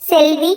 செல்வி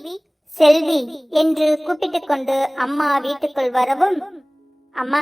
செல்வி என்று கூப்பிட்டுக் கொண்டு அம்மா வீட்டுக்குள் வரவும் அம்மா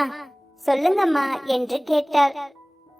சொல்லுங்கம்மா என்று கேட்டார்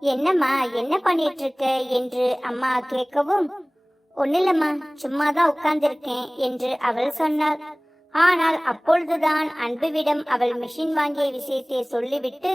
என்னம்மா என்ன பண்ணிட்டு இருக்க என்று அம்மா கேட்கவும் ஒன்னில்லம்மா சும்மாதான் உட்கார்ந்திருக்கேன் என்று அவள் சொன்னாள். ஆனால் அப்பொழுதுதான் அன்புவிடம் அவள் மிஷின் வாங்கிய விஷயத்தை சொல்லிவிட்டு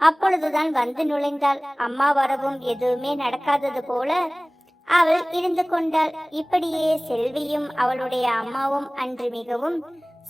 அப்பொழுதுதான் வந்து நுழைந்தாள். அம்மா வரவும் எதுவுமே நடக்காதது போல அவள் இருந்து கொண்டாள். இப்படியே செல்வியும் அவளுடைய அம்மாவும் அன்று மிகவும்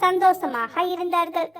சந்தோஷமாக இருந்தார்கள்.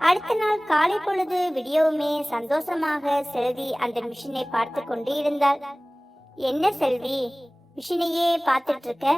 அடுத்த நாள் காலை பொழுது விடியவுமே சந்தோஷமாக செல்வி அந்த மிஷினை பார்த்து கொண்டு இருந்தாள். என்ன செல்வி மிஷினையே பார்த்துட்டு இருக்க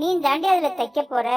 நீ தாண்டி அதுல தைக்க போற?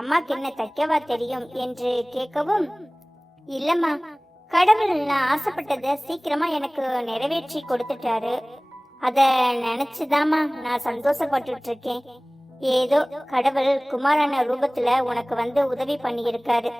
அம்மாக்கு என்ன தைக்கவா தெரியும்? என்று கேட்கவும் இல்லம்மா கடவுள் நான் ஆசைப்பட்டதை சீக்கிரமா எனக்கு நிறைவேற்றி கொடுத்துட்டாரு. அத நினைச்சுதாமா நான் சந்தோஷப்பட்டு இருக்கேன் ஏதோ கடவுள் குமாரான ரூபத்துல உனக்கு வந்து உதவி பண்ணி இருக்காரு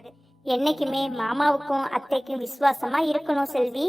என்னைக்குமே மாமாவுக்கும் அத்தைக்கும் விசுவாசமா இருக்கணும் செல்வி.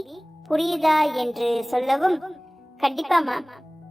புரியுதா என்று சொல்லவும் கண்டிப்பாமா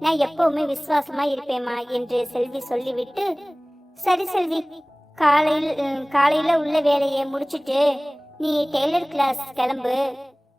நான் எப்பவுமே விசுவாசமா இருப்பேம்மா என்று செல்வி சொல்லிவிட்டு சரி செல்வி காலையில் காலையில உள்ள வேலையை முடிச்சிட்டு நீ டெய்லர் கிளாஸ் கிளம்பு.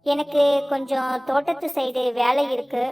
எனக்கு கொஞ்சம் தோட்டத்து சைடு வேலை இருக்கு.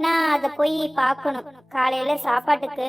நான் அதை போய் பார்க்கணும். காலையில சாப்பாட்டுக்கு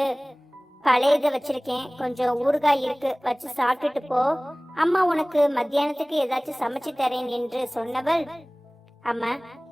பழையதை வச்சிருக்கேன். கொஞ்சம் ஊறுகாய் இருக்கு வச்சு சாப்பிட்டுட்டு போ. அம்மா உனக்கு மத்தியானத்துக்கு ஏதாச்சும் சமைச்சு தரேன் என்று சொன்னவள் அம்மா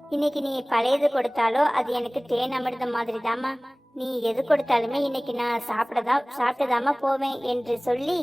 இன்னைக்கு நீ பழையது கொடுத்தாலோ அது எனக்கு தேன் அமிர்த மாதிரி தாமா நீ எது கொடுத்தாலுமே இன்னைக்கு நான் சாப்பிடதா சாப்பிட்டுதாம்மா போவேன் என்று சொல்லி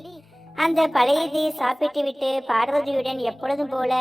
அந்த பழையதை சாப்பிட்டு விட்டு பார்வதியுடன் எப்பொழுதும் போல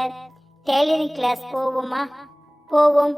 டெய்லரிங் கிளாஸ் போவோமா? போவோம்.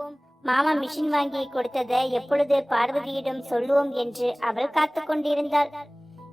மாமா மிஷின் வாங்கி கொடுத்ததை எப்பொழுது பார்வதியிடம் சொல்லுவோம் என்று அவள் காத்து கொண்டிருந்தாள்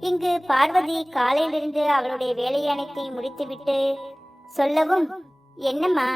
இங்கு பார்வதி காலையிலிருந்து அவளுடைய வேலை அனைத்தையும் முடித்துவிட்டு சொல்லவும் என்னம்மா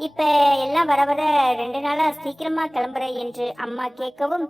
இப்ப எல்லாம் வர வர ரெண்டு நாளா சீக்கிரமா கிளம்புற என்று அம்மா கேட்கவும்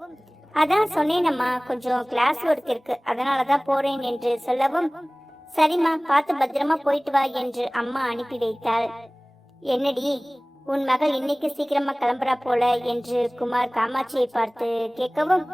அதான் சொன்னேனம்மா கொஞ்சம் கிளாஸ் ஒர்க் இருக்கு அதனாலதான் போறேன் என்று சொல்லவும் சரிம்மா பார்த்து பத்திரமா போயிட்டு வா என்று அம்மா அனுப்பி வைத்தாள். என்னடி உன் மகள் இன்னைக்கு சீக்கிரமா கிளம்புறா போல என்று குமார் காமாட்சியை பார்த்து கேட்கவும்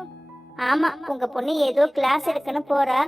ஆமா உங்க பொண்ணு ஏதோ கிளாஸ் எடுக்கணும் போறா.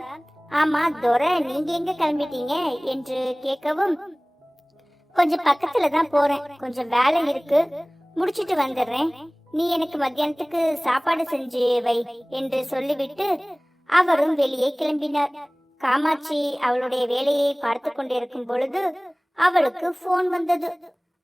ஆமா துரை நீங்க எங்க கிளம்பிட்டீங்க? என்று கேட்கவும் கொஞ்சம் பக்கத்துல தான் போறேன். கொஞ்சம் வேலை இருக்கு. முடிச்சிட்டு வந்துடுறேன். நீ எனக்கு மத்தியானத்துக்கு சாப்பாடு செஞ்சு வை என்று சொல்லிவிட்டு அவரும் வெளியே கிளம்பினார். காமாட்சி அவளுடைய வேலையை பார்த்து கொண்டிருக்கும் பொழுது அவளுக்கு போன் வந்தது.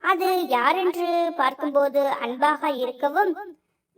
அது யாரென்று பார்க்கும்போது அன்பாக இருக்கவும்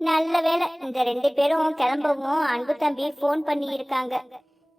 நல்ல வேளை இந்த ரெண்டு பேரும் கிளம்பவும் அன்பு தம்பி ஃபோன் பண்ணி இருக்காங்க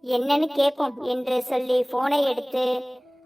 என்னன்னு கேட்போம் என்று சொல்லி போனை எடுத்து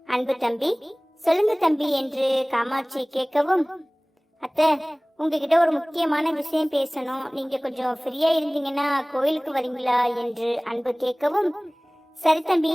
அன்பு தம்பி சொல்லுங்க தம்பி என்று காமாட்சி கேட்கவும் அத்தை உங்ககிட்ட ஒரு முக்கியமான விஷயம் பேசணும். நீங்க கொஞ்சம் ஃப்ரீயா இருந்தீங்கன்னா கோயிலுக்கு வரீங்களா? என்று அன்பு கேட்கவும் சரி தம்பி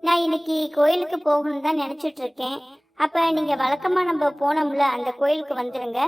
நான் இன்னைக்கு கோயிலுக்கு போகணும்னு தான் நினைச்சிட்டு இருக்கேன். அப்ப நீங்க வழக்கமா நம்ம போனோம்ல அந்த கோயிலுக்கு வந்துருங்க.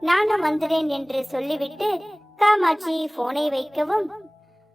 நானும் வந்துறேன் என்று சொல்லிவிட்டு காமாட்சி போனை வைக்கவும்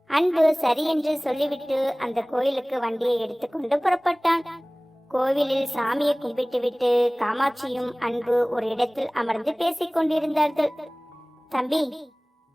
அன்பு சரி என்று சொல்லிவிட்டு அந்த கோயிலுக்கு வண்டியை எடுத்துக்கொண்டு புறப்பட்டான். கோவிலில் சாமியை கும்பிட்டு விட்டு காமாட்சியும் அன்பு ஒரு இடத்தில் அமர்ந்து பேசிக் கொண்டிருந்தார்கள். தம்பி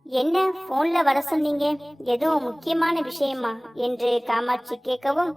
என்ன போன்ல வர சொன்னீங்க? எதுவும் முக்கியமான விஷயமா? என்று காமாட்சி கேட்கவும்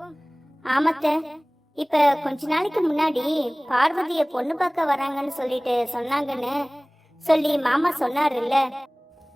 ஆமத்த இப்ப கொஞ்ச நாளைக்கு முன்னாடி பார்வதிய பொண்ணு பார்க்க வராங்கன்னு சொல்லிட்டு சொன்னாங்கன்னு சொல்லி மாமா சொன்னாருல்ல.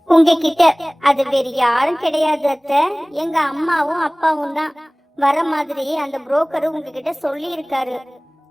உங்ககிட்ட அது வேற யாரும் கிடையாது அத்தை. எங்க அம்மாவும் அப்பாவும் தான். வர மாதிரி அந்த புரோக்கர் உங்ககிட்ட சொல்லி இருக்காரு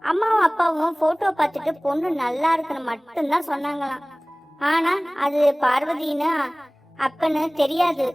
அம்மாவும் அப்பாவும் போட்டோ பார்த்துட்டு பொண்ணு நல்லா இருக்குன்னு மட்டும்தான் சொன்னாங்களாம். ஆனா அது பார்வதினா அப்பன்னு தெரியாது.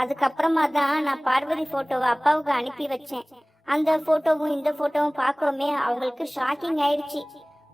அதுக்கப்புறமா தான் நான் பார்வதி போட்டோவை அப்பாவுக்கு அனுப்பி வச்சேன். அந்த போட்டோவும் இந்த போட்டோவும் பார்க்குறோமே அவங்களுக்கு ஷாக்கிங் ஆயிடுச்சு.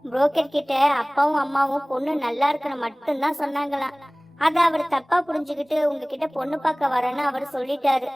புரோக்கர் கிட்ட அப்பாவும் அம்மாவும் பொண்ணு நல்லா இருக்கிற மட்டும்தான் சொன்னாங்களாம். அத அவர் தப்பா புரிஞ்சுக்கிட்டு உங்ககிட்ட பொண்ணு பார்க்க வரேன்னு அவர் சொல்லிட்டாரு.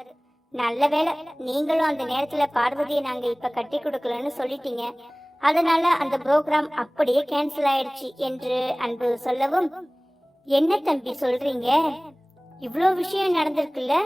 நல்ல வேளை நீங்களும் அந்த நேரத்துல பார்வதியை நாங்க இப்ப கட்டி கொடுக்கலன்னு சொல்லிட்டீங்க. அதனால அந்த ப்ரோக்ராம் அப்படியே கேன்சல் ஆயிடுச்சு என்று அன்பு சொல்லவும் என்ன தம்பி சொல்றீங்க? இவ்வளோ விஷயம் நடந்திருக்குல்ல?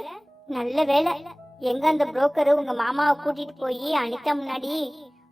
நல்ல வேலை எங்க அந்த புரோக்கர் உங்க மாமாவை கூட்டிட்டு போய் அனிதா முன்னாடி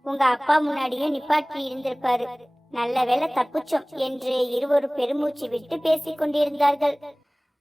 உங்க அப்பா முன்னாடியும் நிப்பாட்டி இருந்திருப்பாரு. நல்ல வேளை தப்பிச்சோம் என்று இருவரும் பெருமூச்சு விட்டு பேசிக் கொண்டிருந்தார்கள்.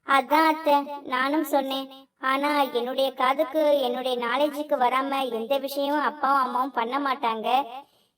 அதான் அத்தை நானும் சொன்னேன். ஆனா என்னுடைய காதுக்கு என்னுடைய நாலேஜுக்கு வராம எந்த விஷயமும் அப்பாவும் அம்மாவும் பண்ண மாட்டாங்க.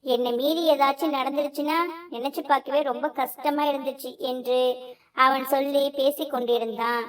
என்னை மீறி ஏதாச்சும் நடந்துருச்சுன்னா நினைச்சு பார்க்கவே ரொம்ப கஷ்டமா இருந்துச்சு என்று அவன் சொல்லி பேசிக் கொண்டிருந்தான்.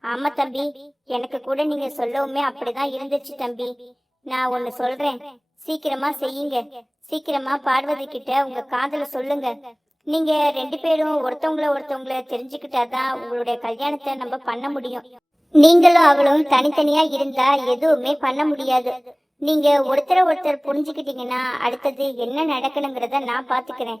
ஆமா தம்பி எனக்கு கூட நீங்க சொல்லவுமே அப்படிதான் இருந்துச்சு தம்பி. நான் ஒன்னு சொல்றேன். சீக்கிரமா செய்யுங்க. சீக்கிரமா பாடுவது கிட்ட உங்க காதல சொல்லுங்க. நீங்க ரெண்டு பேரும் ஒருத்தவங்கள ஒருத்தவங்கள தெரிஞ்சுக்கிட்டாதான் உங்களுடைய கல்யாணத்தை நம்ம பண்ண முடியும். நீங்களும் அவளும் தனித்தனியா இருந்தா எதுவுமே பண்ண முடியாது. நீங்க ஒருத்தரை ஒருத்தர் புரிஞ்சுக்கிட்டீங்கன்னா அடுத்தது என்ன நடக்கணுங்கிறத நான் பாத்துக்கிறேன்.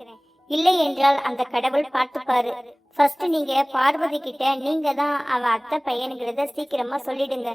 இல்லை என்றால் அந்த கடவுள் பார்த்துப்பாரு. ஃபர்ஸ்ட் நீங்க பார்வதி கிட்ட நீங்க தான் அவ அத்தை பையனுங்கிறத சீக்கிரமா சொல்லிடுங்க.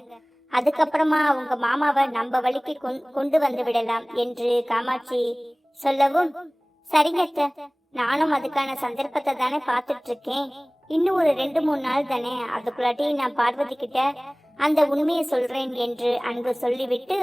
அதுக்கப்புறமா அவங்க மாமாவை நம்ம வழிக்கு கொண்- கொண்டு வந்து விடலாம் என்று காமாட்சி சொல்லவும் சரிங்க அத்தை. நானும் அதுக்கான சந்தர்ப்பத்தை தானே பார்த்துட்டு இருக்கேன் இன்னும் ஒரு ரெண்டு மூணு நாள் தானே. அதுக்குள்ளாட்டி நான் பார்வதி கிட்ட அந்த உண்மையை சொல்றேன் என்று அன்பு சொல்லிவிட்டு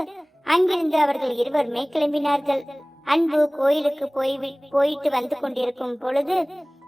அங்கிருந்து அவர்கள் இருவருமே கிளம்பினார்கள் அன்பு கோயிலுக்கு போய் வி- போயிட்டு வந்து கொண்டிருக்கும் பொழுது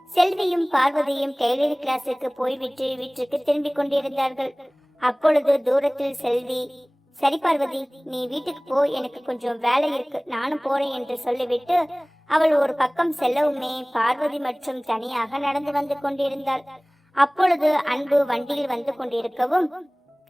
செல்வியும் பார்வதியும் டெய்லரிங் கிளாஸுக்கு போய்விட்டு வீட்டுக்கு திரும்பிக் கொண்டிருந்தார்கள். அப்பொழுது தூரத்தில் செல்வி சரி பார்வதி நீ வீட்டுக்கு போ எனக்கு கொஞ்சம் வேலை இருக்கு நானும் போறேன் என்று சொல்லிவிட்டு அவள் ஒரு பக்கம் செல்லவுமே பார்வதி மற்றும் தனியாக நடந்து வந்து கொண்டிருந்தாள். அப்பொழுது அன்பு வண்டியில் வந்து கொண்டிருக்கவும்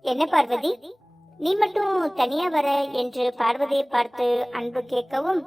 என்ன பார்வதி நீ மட்டும் தனியா வர என்று பார்வதியை பார்த்து அன்பு கேட்கவும்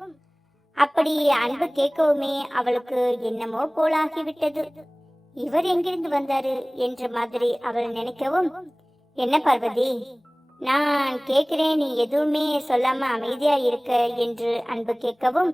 அப்படி அன்பு கேட்கவுமே அவளுக்கு என்னமோ போலாகிவிட்டது. இவர் எங்கிருந்து வந்தாரு என்ற மாதிரி அவள் நினைக்கவும் என்ன பார்வதி நான் கேட்கிறேன் நீ எதுவுமே சொல்லாம அமைதியா இருக்க என்று அன்பு கேட்கவும்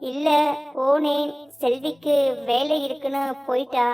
இல்ல போனேன் செல்விக்கு வேலை இருக்குன்னு போயிட்டா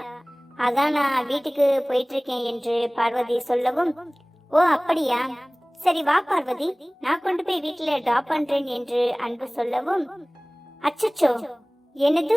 அதான் நான் வீட்டுக்கு போயிட்டு இருக்கேன் என்று பார்வதி சொல்லவும் ஓ அப்படியா? சரி வா பார்வதி நான் கொண்டு போய் வீட்டுல டிராப் பண்றேன் என்று அன்பு சொல்லவும் அச்சச்சோ. என்னது?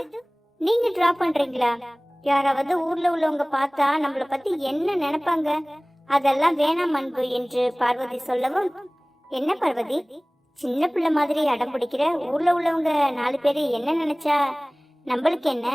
நீங்க டிரா பண்றீங்களா? யாராவது ஊர்ல உள்ளவங்க பார்த்தா நம்மள பத்தி என்ன நினைப்பாங்க? அதெல்லாம் வேணாம் அன்பு என்று பார்வதி சொல்லவும் என்ன பார்வதி? சின்ன பிள்ளை மாதிரி அடம் பிடிக்கிற ஊர்ல உள்ளவங்க நாலு பேரு என்ன நினைச்சா? நம்மளுக்கு என்ன?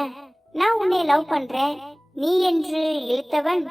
நான் உன்னை லவ் பண்றேன். நீ என்று இழுத்தவன்.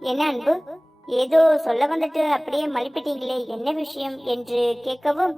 என்ன அன்பு? ஏதோ சொல்ல வந்துட்டு அப்படியே மலிப்பிட்டீங்களே என்ன விஷயம்? என்று கேட்கவும்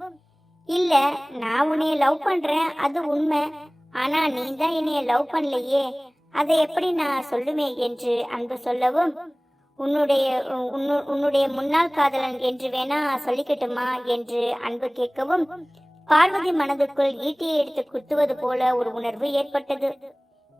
இல்ல நான் உன்னைய லவ் பண்றேன் அது உண்மை. ஆனா நீ தான் என்னைய லவ் பண்ணலையே. அதை எப்படி நான் சொல்லுமே என்று அன்பு சொல்லவும் உன்னுடைய உன்னு- உன்னுடைய முன்னாள் காதலன் என்று வேணா சொல்லிக்கட்டுமா என்று அன்பு கேட்கவும் பார்வதி மனதுக்குள் ஈட்டியை எடுத்து குத்துவது போல ஒரு உணர்வு ஏற்பட்டது.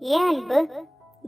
ஏன் அன்பு?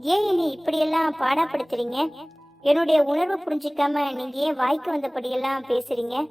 ஏன் என்னை இப்படியெல்லாம் பாடப்படுத்துறீங்க? என்னுடைய உணர்வு புரிஞ்சிக்காம நீங்க ஏன் வாய்க்கு வந்தபடியெல்லாம் பேசுறீங்க?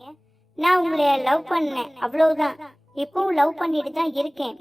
நான் உங்களை லவ் பண்ணேன். அவ்வளவுதான். இப்பவும் லவ் பண்ணிட்டு தான் இருக்கேன்.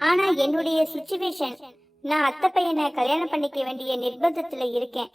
ஆனா என்னுடைய சுச்சுவேஷன் நான் அத்தை பையனை கல்யாணம் பண்ணிக்க வேண்டிய நிர்பந்தத்துல இருக்கேன்.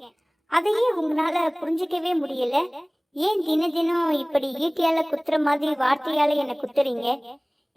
அதையே உங்களால புரிஞ்சிக்கவே முடியல. ஏன் தின தினம் இப்படி ஈட்டியால குத்துற மாதிரி வார்த்தையால என்ன குத்துறீங்க?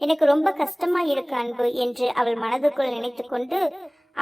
எனக்கு ரொம்ப கஷ்டமா இருக்கு அன்பு என்று அவள் மனதுக்குள் நினைத்து கொண்டு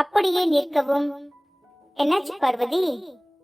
அப்படியே நிற்கவும் என்னாச்சு பார்வதி?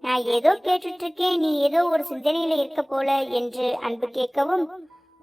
நான் ஏதோ கேட்டுட்டு இருக்கேன் நீ ஏதோ ஒரு சிந்தனையில இருக்க போல என்று அன்பு கேட்கவும்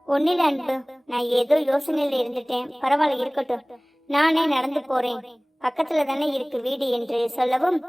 ஒன்னில அன்பு நான் ஏதோ யோசனையில இருந்துட்டேன். பரவாயில்ல இருக்கட்டும். நானே நடந்து போறேன். பக்கத்துல தானே இருக்கு வீடு என்று சொல்லவும்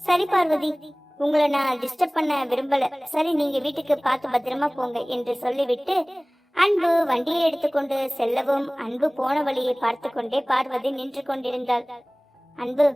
சரி பார்வதி உங்களை நான் டிஸ்டர்ப் பண்ண விரும்பல. சரி நீங்க வீட்டுக்கு பார்த்து பத்திரமா போங்க என்று சொல்லிவிட்டு அன்பு வண்டியை எடுத்துக்கொண்டு செல்லவும் அன்பு போன வழியை பார்த்து கொண்டே பார்வதி நின்று கொண்டிருந்தாள். அன்பு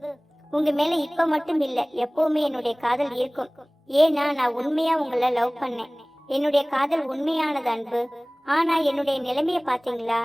உங்க மேல இப்ப மட்டும் இல்ல எப்பவுமே என்னுடைய காதல் இருக்கும். ஏன்னா நான் உண்மையா உங்களை லவ் பண்ணேன். என்னுடைய காதல் உண்மையானது அன்பு. ஆனா என்னுடைய நிலைமைய பாத்தீங்களா?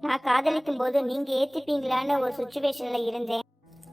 நான் காதலிக்கும் போது நீங்க ஏத்துப்பீங்களான்னு ஒரு சுச்சுவேஷன்ல இருந்தேன்.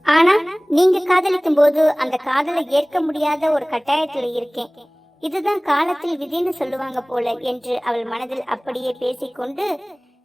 ஆனா நீங்க காதலிக்கும் போது அந்த காதலை ஏற்க முடியாத ஒரு கட்டாயத்துல இருக்கேன். இதுதான் காலத்தில் விதின்னு சொல்லுவாங்க போல என்று அவள் மனதில் அப்படியே பேசிக்கொண்டு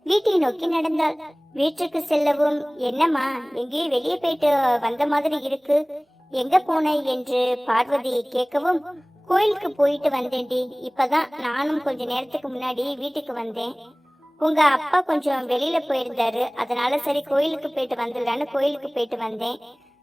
வீட்டை நோக்கி நடந்தாள். வீட்டுக்கு செல்லவும் என்னம்மா எங்கேயும் வெளியே போயிட்டு வந்த மாதிரி இருக்கு? எங்க போன? என்று பார்வதி கேட்கவும் கோயிலுக்கு போயிட்டு வந்தேன்டி. இப்பதான் நானும் கொஞ்ச நேரத்துக்கு முன்னாடி வீட்டுக்கு வந்தேன். உங்க அப்பா கொஞ்சம் வெளியில போயிருந்தாரு. அதனால சரி கோயிலுக்கு போயிட்டு வந்துடலான்னு கோயிலுக்கு போயிட்டு வந்தேன்.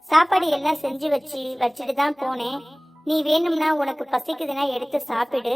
சாப்பாடு எல்லாம் செஞ்சு வச்சு வச்சுட்டு தான் போனேன். நீ வேணும்னா உனக்கு பசிக்குதுன்னா எடுத்து சாப்பிடு.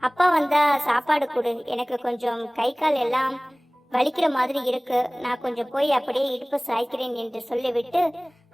அப்பா வந்தா சாப்பாடு கொடு. எனக்கு கொஞ்சம் கை கால் எல்லாம் வலிக்கிற மாதிரி இருக்கு. நான் கொஞ்சம் போய் அப்படியே இடுப்பு சாய்க்கிறேன் என்று சொல்லிவிட்டு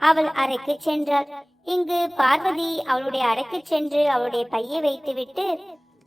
அவள் அறைக்கு சென்றாள். இங்கு பார்வதி அவளுடைய அறைக்கு சென்று அவளுடைய பையை வைத்துவிட்டு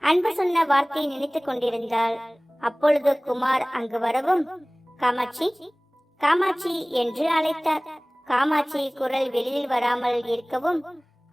அன்பு சொன்ன வார்த்தையை நினைத்துக் கொண்டிருந்தாள். அப்பொழுது குமார் அங்கு வரவும் காமாட்சி காமாட்சி என்று அழைத்தார். காமாட்சி குரல் வெளியில் வராமல் இருக்கவும்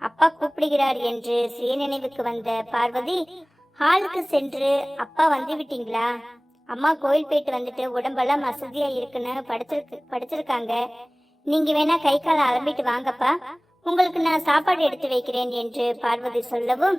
அப்பா கூப்பிடுகிறார் என்று சுயநினைவுக்கு வந்த பார்வதி ஹாலுக்கு சென்று அப்பா வந்து விட்டீங்களா? அம்மா கோயில் போயிட்டு வந்துட்டு உடம்பெல்லாம் மசதியா இருக்குன்னு படுத்திருக்கு படுத்திருக்காங்க. நீங்க வேணா கை காலை அலம்பிட்டு வாங்கப்பா. உங்களுக்கு நான் சாப்பாடு எடுத்து வைக்கிறேன் என்று பார்வதி சொல்லவும்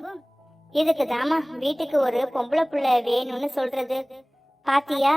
இதுக்கு தாமா வீட்டுக்கு ஒரு பொம்பளை புள்ள வேணும்னு சொல்றது. பாத்தியா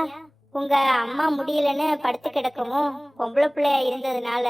உங்க அம்மா முடியலன்னு படுத்து கிடக்கவும் பொம்பளை பிள்ளையா இருந்ததுனால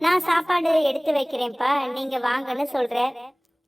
நான் சாப்பாடு எடுத்து வைக்கிறேன்ப்பா நீங்க வாங்கன்னு சொல்ற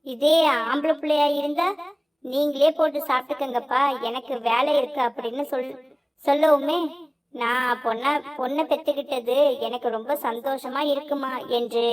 இதே ஆம்பளை பிள்ளையா இருந்தா நீங்களே போட்டு சாப்பிட்டுக்கங்கப்பா. எனக்கு வேலை இருக்கு அப்படின்னு சொல் சொல்லவுமே நான் பொண்ணா பொண்ணை பெற்றுக்கிட்டது எனக்கு ரொம்ப சந்தோஷமா இருக்குமா என்று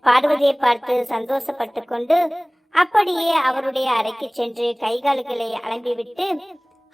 பார்வதியை பார்த்து சந்தோஷப்பட்டு கொண்டு அப்படியே அவருடைய அறைக்கு சென்று கைகால்களை அலம்பிவிட்டு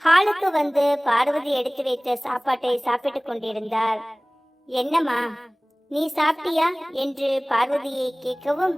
ஹாலுக்கு வந்து பார்வதி எடுத்து வைத்த சாப்பாட்டை சாப்பிட்டுக் கொண்டிருந்தார். என்னம்மா நீ சாப்பிட்டியா? என்று பார்வதியை கேட்கவும்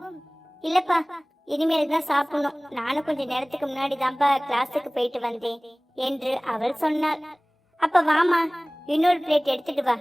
இல்லப்பா இனிமேல் தான் சாப்பிடணும். நானும் கொஞ்சம் நேரத்துக்கு முன்னாடி தான்ப்பா கிளாஸுக்கு போயிட்டு வந்தேன் என்று அவள் சொன்னாள் அப்ப வாமா இன்னொரு பிளேட் எடுத்துட்டு வா.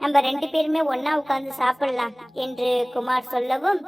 நம்ம ரெண்டு பேருமே ஒன்னா உட்கார்ந்து சாப்பிடலாம் என்று குமார் சொல்லவும்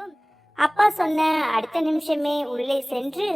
அப்பா சொன்ன அடுத்த நிமிஷமே உள்ளே சென்று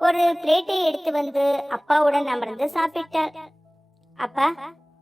ஒரு பிளேட்டை எடுத்து வந்து அப்பாவுடன் அமர்ந்து சாப்பிட்டார். அப்பா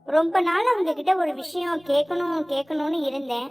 ரொம்ப நாள் உங்ககிட்ட ஒரு விஷயம் கேட்கணும் கேட்கணும்னு இருந்தேன்.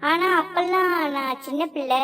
ஆனா அப்பெல்லாம் நான் சின்ன பிள்ளை.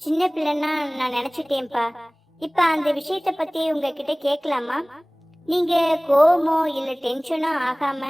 சின்ன பிள்ளைன்னா நான் நினைச்சிட்டேன்ப்பா. இப்ப அந்த விஷயத்த பத்தி உங்ககிட்ட கேட்கலாமா? நீங்க கோவமோ இல்ல டென்ஷனோ ஆகாம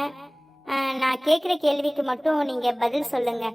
நான் கேக்குற கேள்விக்கு மட்டும் நீங்க பதில் சொல்லுங்க.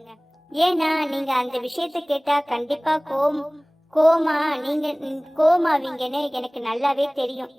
ஏன்னா நீங்க அந்த விஷயத்த கேட்டா கண்டிப்பா கோம் கோமா நீங்க கோமாவீங்கன்னு எனக்கு நல்லாவே தெரியும்.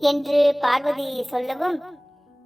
என்று பார்வதி சொல்லவும்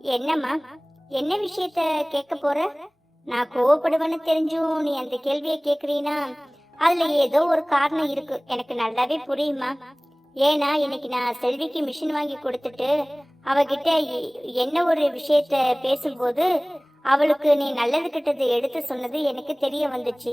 என்னம்மா என்ன விஷயத்த கேட்க போற? நான் கோவப்படுவேன்னு தெரிஞ்சும் நீ அந்த கேள்வியை கேக்குறீனா அதுல ஏதோ ஒரு காரணம் இருக்கு. எனக்கு நல்லாவே புரியுமா? ஏன்னா இன்னைக்கு நான் செல்விக்கு மிஷின் வாங்கி கொடுத்துட்டு அவகிட்ட என்ன ஒரு விஷயத்த பேசும்போது அவளுக்கு நீ நல்லது கிட்டது எடுத்து சொன்னது எனக்கு தெரிய வந்துச்சு.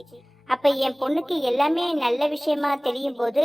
அப்ப என் பொண்ணுக்கு எல்லாமே நல்ல விஷயமா தெரியும் போது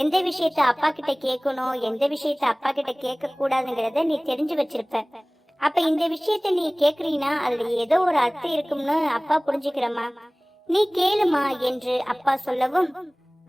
எந்த விஷயத்த அப்பா கிட்ட கேட்கணும் எந்த விஷயத்த அப்பா கிட்ட கேட்க கூடாதுங்கிறத நீ தெரிஞ்சு வச்சிருப்ப. அப்ப இந்த விஷயத்த நீ கேக்குறீங்கன்னா அதுல ஏதோ ஒரு அர்த்தம் இருக்கும்னு அப்பா புரிஞ்சுக்கிறமா நீ கேளுமா என்று அப்பா சொல்லவும்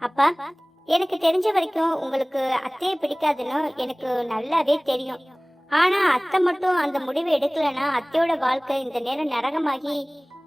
அப்பா எனக்கு தெரிஞ்ச வரைக்கும் உங்களுக்கு அத்தையை பிடிக்காதுன்னு எனக்கு நல்லாவே தெரியும். ஆனா அத்தை மட்டும் அந்த முடிவை எடுக்கலன்னா அத்தையோட வாழ்க்கை இந்த நேரம் நரகமாகி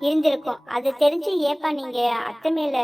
இருந்திருக்கும். அது தெரிஞ்சு ஏப்பா நீங்க அத்தை மேல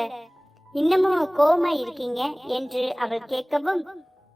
இன்னமும் கோபமா இருக்கீங்க? என்று அவள் கேட்கவும்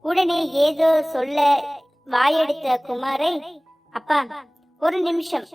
உடனே ஏதோ சொல்ல வாயெடுத்த குமாரை அப்பா ஒரு நிமிஷம்.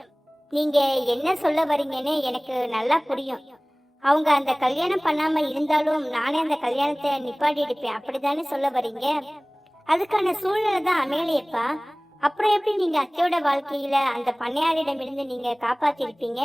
நீங்க என்ன சொல்ல வரீங்கன்னு எனக்கு நல்லா புரியும். அவங்க அந்த கல்யாணம் பண்ணாம இருந்தாலும் நானே அந்த கல்யாணத்தை நிப்பாட்டி எடுப்பேன் அப்படிதானே சொல்ல வரீங்க? அதுக்கான சூழ்நிலை தான் அமையலையப்பா. அப்புறம் எப்படி நீங்க அத்தையோட வாழ்க்கையில அந்த பண்ணையாரிடமிருந்து நீங்க காப்பாத்திருப்பீங்க?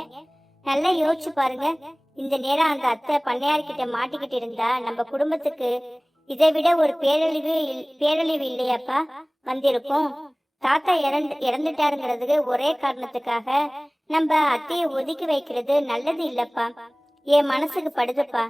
நல்லா யோசிச்சு பாருங்க. இந்த நேரம் அந்த அத்தை பண்ணையார்கிட்ட மாட்டிக்கிட்டு இருந்தா நம்ம குடும்பத்துக்கு இதை விட ஒரு பேரழிவு இல்- பேரழிவு இல்லையாப்பா? வந்திருக்கும். தாத்தா இறந்து இறந்துட்டாருங்கிறதுக்கு ஒரே காரணத்துக்காக நம்ம அத்தையை ஒதுக்கி வைக்கிறது நல்லது இல்லப்பா. என் மனசுக்கு படுதுப்பா.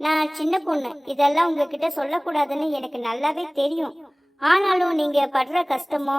நான் சின்ன பொண்ணு. இதெல்லாம் உங்ககிட்ட சொல்லக்கூடாதுன்னு எனக்கு நல்லாவே தெரியும். ஆனாலும் நீங்க படுற கஷ்டமோ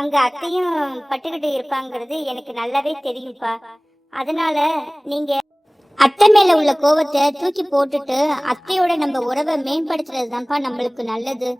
அங்க அத்தையும் பட்டுக்கிட்டு இருப்பாங்கிறது எனக்கு நல்லாவே தெரியும்ப்பா. அதனால நீங்க அத்தை மேல உள்ள கோவத்தை தூக்கி போட்டுட்டு அத்தையோட நம்ம உறவை மேம்படுத்துறது தான்ப்பா நம்மளுக்கு நல்லது.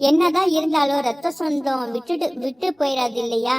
என்னதான் இருந்தாலும் ரத்த சொந்தம் விட்டுட்டு விட்டு போயிடாது இல்லையா?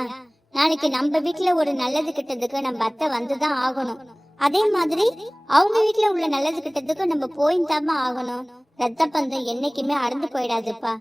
நாளைக்கு நம்ம வீட்ல ஒரு நல்லது கிட்டதுக்கு நம்ம அத்தை வந்துதான் ஆகணும். அதே மாதிரி அவங்க வீட்ல உள்ள நல்லது கிட்டதுக்கு நம்ம போயிருந்தாமா ஆகணும். ரத்த பந்தம் என்னைக்குமே அறந்து போயிடாதுப்பா.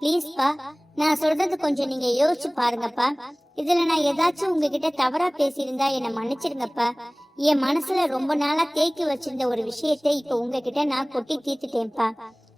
ப்ளீஸ்ப்பா நான் சொல்றது கொஞ்சம் நீங்க யோசிச்சு பாருங்கப்பா. இதுல நான் ஏதாச்சும் உங்ககிட்ட தவறா பேசியிருந்தா என்னை மன்னிச்சிருங்கப்பா. என் மனசுல ரொம்ப நாளா தேக்கி வச்சிருந்த ஒரு விஷயத்தை இப்ப உங்ககிட்ட நான் கொட்டி தீர்த்துட்டேன்ப்பா.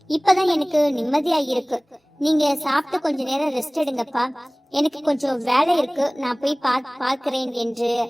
இப்பதான் எனக்கு நிம்மதியா இருக்கு. நீங்க சாப்பிட்டு கொஞ்ச நேரம் ரெஸ்ட் எடுங்கப்பா. எனக்கு கொஞ்சம் வேலை இருக்கு. நான் போய் பா- பார்க்கிறேன் என்று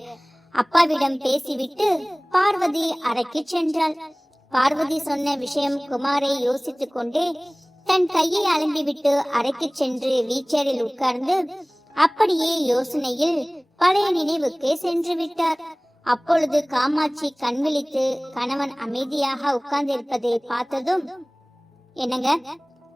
அப்பாவிடம் பேசிவிட்டு பார்வதி அறைக்கு சென்றாள். பார்வதி சொன்ன விஷயம் குமாரை யோசித்துக் கொண்டே தன் கையை அலம்பிவிட்டு அறைக்கு சென்று வீச்சேரில் உட்கார்ந்து அப்படியே யோசனையில் பழைய நினைவுக்கு சென்று விட்டார். அப்பொழுது காமாட்சி கண் விழித்து கணவன் அமைதியாக உட்கார்ந்திருப்பதை பார்த்ததும் என்னங்க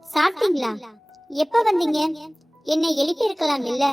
சாப்பிட்டீங்களா? எப்ப வந்தீங்க? என்னை எழுப்பியிருக்கலாம் இல்ல?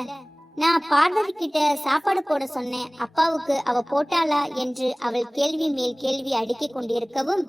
நான் பார்வதி கிட்ட சாப்பாடு போட சொன்னேன். அப்பாவுக்கு அவ போட்டாளா என்று அவள் கேள்வி மேல் கேள்வி அடுக்கிக் கொண்டிருக்கவும்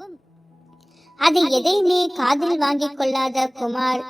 அதை எதையுமே காதில் வாங்கிக் கொள்ளாத குமார்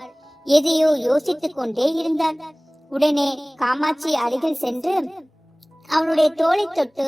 எதையோ யோசித்துக் கொண்டே இருந்தார் உடனே காமாட்சி அருகில் சென்று அவளுடைய தோலை தொட்டு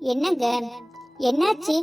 என்னங்க என்னாச்சு?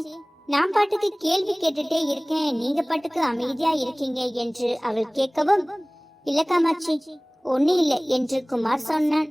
நான் பாட்டுக்கு கேள்வி கேட்டுட்டே இருக்கேன். நீங்க பாட்டுக்கு அமைதியா இருக்கீங்க என்று அவள் கேட்கவும் இல்ல காமாட்சி ஒண்ணு இல்லை என்று குமார் சொன்னான்.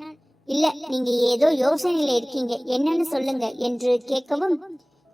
இல்ல நீங்க ஏதோ யோசனையில இருக்கீங்க. என்னன்னு சொல்லுங்க என்று கேட்கவும்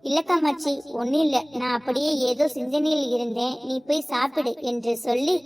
இல்ல காமாட்சி ஒண்ணு இல்ல நான் அப்படியே ஏதோ சிந்தனையில் இருந்தேன். நீ போய் சாப்பிடு என்று சொல்லி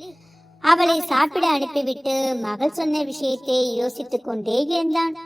அவளை சாப்பிட அனுப்பிவிட்டு மகள் சொன்ன விஷயத்தை யோசித்துக் கொண்டே இருந்தான்.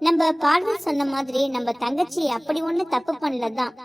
நம்ம பார்வல் சொன்ன மாதிரி நம்ம தங்கச்சி அப்படி ஒண்ணு தப்பு பண்ணலதான்.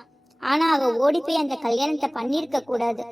ஆனா அவ ஓடி போய் அந்த கல்யாணத்தை பண்ணிருக்க கூடாது.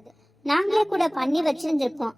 நாங்களே கூட பண்ணி வச்சிருந்திருப்போம்.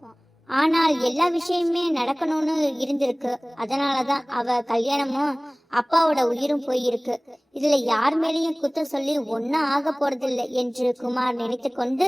ஆனால் எல்லா விஷயமுமே நடக்கணும்னு இருந்திருக்கு. அதனாலதான் அவ கல்யாணமும் அப்பாவோட உயிரும் போயிருக்கு. இதுல யார் மேலேயும் குத்தம் சொல்லி ஒன்னும் ஆக போறதில்லை என்று குமார் நினைத்து கொண்டு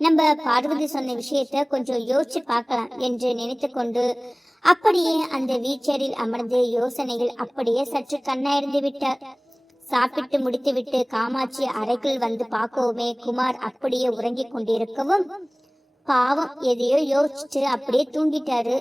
நம்ம பார்வதி சொன்ன விஷயத்த கொஞ்சம் யோசிச்சு பார்க்கலாம் என்று நினைத்து கொண்டு அப்படியே அந்த வீச்சரில் அமர்ந்து யோசனையில் அப்படியே சற்று கண்ணாயிருந்து விட்டார். சாப்பிட்டு முடித்துவிட்டு காமாட்சி அறைக்குள் வந்து பார்க்கவுமே குமார் அப்படியே உறங்கிக் கொண்டிருக்கவும் பாவம் எதையோ யோசிச்சுட்டு அப்படியே தூங்கிட்டாரு.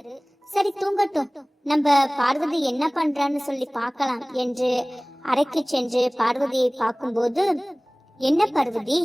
சரி தூங்கட்டும். நம்ம பார்வதி என்ன பண்றான்னு சொல்லி பார்க்கலாம் என்று அறைக்கு சென்று பார்வதியை பார்க்கும்போது என்ன பார்வதி?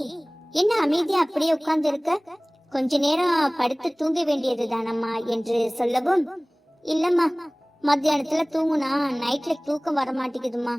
என்ன அமைதியா அப்படியே உட்கார்ந்து இருக்க கொஞ்ச நேரம் படுத்து தூங்க வேண்டியது தானம்மா என்று சொல்லவும் இல்லம்மா மத்தியானத்துல தூங்குனா நைட்ல தூக்கம் வர மாட்டேங்குதுமா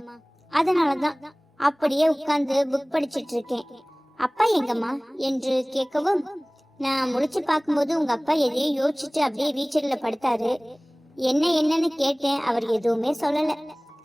அதனாலதான் அப்படியே உட்கார்ந்து புக் படிச்சிட்டு இருக்கேன். அப்பா எங்கம்மா? என்று கேட்கவும் நான் முடிச்சு பார்க்கும்போது உங்க அப்பா எதையோ யோசிச்சுட்டு அப்படியே வீச்சர்ல படுத்தாரு. என்ன என்னன்னு கேட்டேன். அவர் எதுவுமே சொல்லல.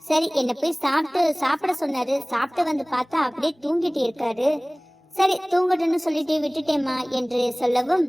சரி என்ன போய் சாப்பிட்டு சாப்பிட சொன்னாரு. சாப்பிட்டு வந்து பார்த்தா அப்படியே தூங்கிட்டு இருக்காரு. சரி தூங்கட்டும்னு சொல்லிட்டு விட்டுட்டேம்மா என்று சொல்லவும்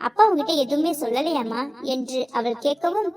அப்பா உங்ககிட்ட எதுவுமே சொல்லலையாமா என்று அவள் கேட்கவும்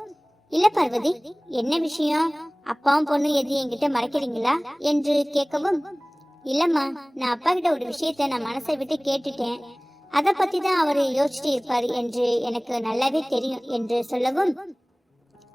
இல்ல பார்வதி என்ன விஷயம்? அப்பாவும் பொண்ணு எது என்கிட்ட மறைக்கிறீங்களா? என்று கேட்கவும் இல்லம்மா நான் அப்பா கிட்ட ஒரு விஷயத்த நான் மனசை விட்டு கேட்டுட்டேன். அதை பத்தி தான் அவர் யோசிச்சுட்டு இருப்பார் என்று எனக்கு நல்லாவே தெரியும் என்று சொல்லவும்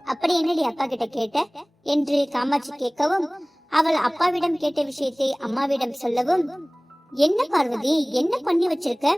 அப்படி என்னடி அப்பா கிட்ட கேட்ட? என்று காமாட்சி கேட்கவும் அவள் அப்பாவிடம் கேட்ட விஷயத்தை அம்மாவிடம் சொல்லவும் என்ன பார்வதி என்ன பண்ணி வச்சிருக்க?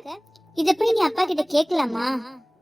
இத போய் நீ அப்பா கிட்ட கேட்கலாமா?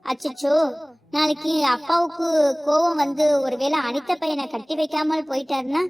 அச்சச்சோ நாளைக்கு அப்பாவுக்கு கோவம் வந்து ஒருவேளை அனித்த பையனை கட்டி வைக்காமல் போயிட்டாருன்னா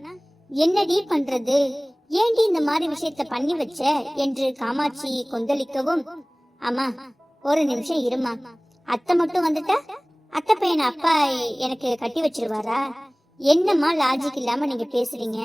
என்னடி பண்றது? ஏண்டி இந்த மாதிரி விஷயத்த பண்ணி வச்ச? என்று காமாட்சி கொந்தளிக்கவும் அம்மா ஒரு நிமிஷம் இருமா அத்தை மட்டும் வந்துட்டா? அத்தை பையன் அப்பா எனக்கு கட்டி வச்சிருவாரா? என்னம்மா லாஜிக் இல்லாம நீங்க பேசுறீங்க?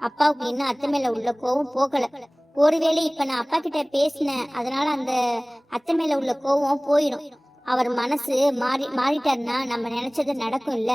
அப்பாவுக்கு இன்னும் அத்தை மேல உள்ள கோவம் போகல. ஒருவேளை இப்ப நான் அப்பா கிட்ட பேசினேன் அதனால அந்த அத்தை மேல உள்ள கோவம் போயிடும். அவர் மனசு மாறி மாறிட்டாருன்னா நம்ம நினைச்சது நடக்கும் இல்ல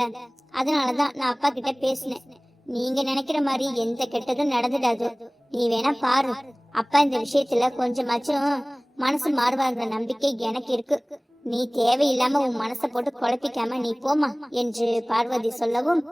அதனாலதான் நான் அப்பா கிட்ட பேசினேன். நீங்க நினைக்கிற மாதிரி எந்த கெட்டதும் நடந்துடாது. நீ வேணா பாரு. அப்பா இந்த விஷயத்துல கொஞ்சமாச்சும் மனசு மாறுவாங்கிற நம்பிக்கை எனக்கு இருக்கு. நீ தேவையில்லாம உன் மனசை போட்டு குழப்பிக்காம நீ போமா என்று பார்வதி சொல்லவும்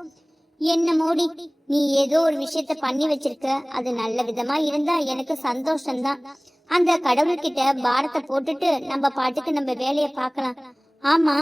என்ன மோடி நீ ஏதோ ஒரு விஷயத்த பண்ணி வச்சிருக்க. அது நல்ல விதமா இருந்தா எனக்கு சந்தோஷம்தான். அந்த கடவுள்கிட்ட பாரத்தை போட்டுட்டு நம்ம பாட்டுக்கு நம்ம வேலையை பார்க்கலாம். ஆமா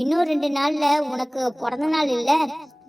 இன்னும் ரெண்டு நாள்ல உனக்கு பிறந்த நாள் இல்ல.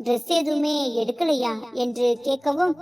ட்ரெஸ் எதுவுமே எடுக்கலையா? என்று கேட்கவும்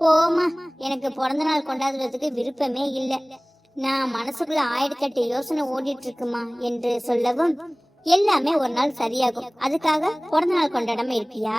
போமா எனக்கு பிறந்த நாள் கொண்டாடுறதுக்கு விருப்பமே இல்லை. நான் மனசுக்குள்ள ஆயிரத்தெட்டு யோசனை ஓடிட்டு இருக்குமா என்று சொல்லவும் எல்லாமே ஒரு நாள் சரியாகும். அதுக்காக பிறந்த நாள் கொண்டாடாம இருப்பியா?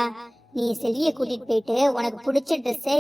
நீ செல்விய கூட்டிட்டு போயிட்டு உனக்கு பிடிச்ச ட்ரெஸ்ஸை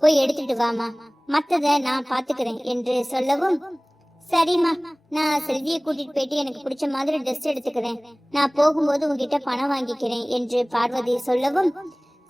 போய் எடுத்துட்டு வாமா. மத்தத நான் பாத்துக்கிறேன் என்று சொல்லவும் சரிம்மா நான் செல்வியை கூட்டிட்டு போயிட்டு எனக்கு பிடிச்ச மாதிரி ட்ரெஸ் எடுத்துக்கிறேன். நான் போகும்போது உங்ககிட்ட பணம் வாங்கிக்கிறேன் என்று பார்வதி சொல்லவும்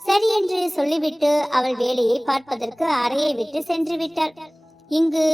சரி என்று சொல்லிவிட்டு அவள் வேலையை பார்ப்பதற்கு அறையை விட்டு சென்று விட்டாள். இங்கு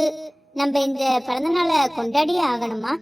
நம்ம இந்த பிறந்த நாளை கொண்டாடியே ஆகணுமா?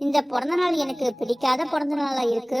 இந்த பிறந்த நாள் எனக்கு பிடிக்காத பிறந்த நாளா இருக்கு.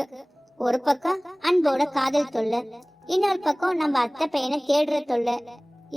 ஒரு பக்கம் அன்போட காதல் தொல்லை இன்னொரு பக்கம் நம்ம அத்தை பையனை தேடுற தொல்லை.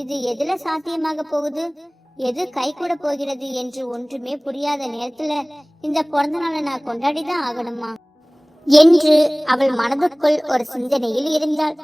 இது எதுல சாத்தியமாக போகுது? எது கை கூட போகிறது என்று ஒன்றுமே புரியாத நேரத்துல இந்த பிறந்த நாளை நான் கொண்டாடிதான் ஆகணுமா? என்று அவள் மனதுக்குள் ஒரு சிந்தனையில் இருந்தாள்.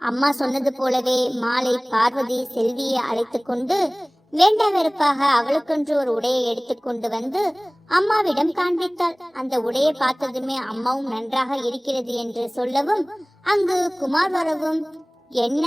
அம்மா சொன்னது போலவே மாலை பார்வதி செல்வியை அழைத்து கொண்டு வேண்டா வெறுப்பாக அவளுக்கென்று ஒரு உடையை எடுத்துக்கொண்டு வந்து அம்மாவிடம் காண்பித்தாள். அந்த உடையை பார்த்ததுமே அம்மாவும் நன்றாக இருக்கிறது என்று சொல்லவும் அங்கு குமார் வரவும் என்ன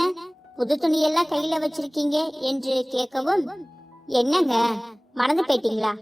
புது துணியெல்லாம் கையில வச்சிருக்கீங்க? என்று கேட்கவும் என்னங்க மறந்து போயிட்டீங்களா?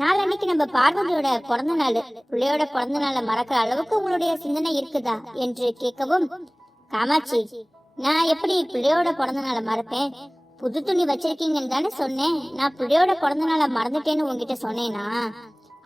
நாளன்னைக்கு நம்ம பார்வதியோட பிறந்த நாள். பிள்ளையோட பிறந்த நாளை மறக்கிற அளவுக்கு உங்களுடைய சிந்தனை இருக்குதா? என்று கேட்கவும் காமாட்சி நான் எப்படி பிள்ளையோட பிறந்த நாளை மறப்பேன்? புது துணி வச்சிருக்கீங்கன்னு தானே சொன்னேன். நான் பிள்ளையோட பிறந்த நாளை மறந்துட்டேன்னு உங்ககிட்ட சொன்னேனா?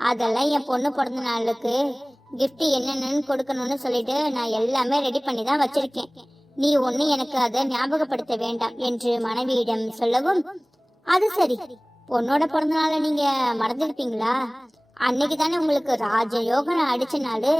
அதெல்லாம் என் பொண்ணு பிறந்த நாளுக்கு கிஃப்ட் என்னென்னு கொடுக்கணும்னு சொல்லிட்டு நான் எல்லாமே ரெடி பண்ணி தான் வச்சிருக்கேன். நீ ஒண்ணு எனக்கு அதை ஞாபகப்படுத்த வேண்டாம் என்று மனைவியிடம் சொல்லவும் அது சரி. பொண்ணோட பிறந்த நாளை நீங்க மறந்துருப்பீங்களா? அன்னைக்கு தானே உங்களுக்கு ராஜ யோகனை அடிச்ச நாளு.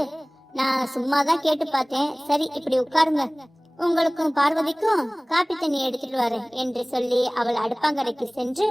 நான் சும்மா தான் கேட்டு பார்த்தேன். சரி இப்படி உட்காருங்க. உங்களுக்கும் பார்வதிக்கும் காப்பி தண்ணி எடுத்துட்டு வர என்று சொல்லி அவள் அடுப்பாங்கரைக்கு சென்று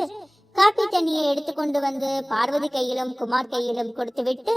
காப்பி தண்ணியை எடுத்துக்கொண்டு வந்து பார்வதி கையிலும் குமார் கையிலும் கொடுத்துவிட்டு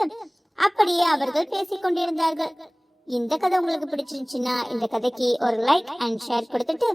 அப்படியே அவர்கள் பேசிக் கொண்டிருந்தார்கள். இந்த கதை உங்களுக்கு பிடிச்சிருந்துச்சுன்னா இந்த கதைக்கு ஒரு லைக் அண்ட் ஷேர் கொடுத்துட்டு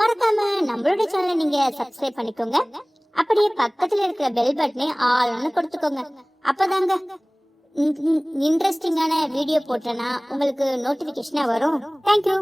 மறக்காம நம்மளோட சேனலை நீங்க சப்ஸ்கிரைப் பண்ணிக்கோங்க. அப்படியே பக்கத்துல இருக்கிற பெல் பட்டனை ஆல்னு கொடுத்துக்கோங்க. அப்பதாங்க இன்ட்ரெஸ்டிங்கான வீடியோ போட்டேன்னா உங்களுக்கு நோட்டிபிகேஷனா வரும். தேங்க்யூ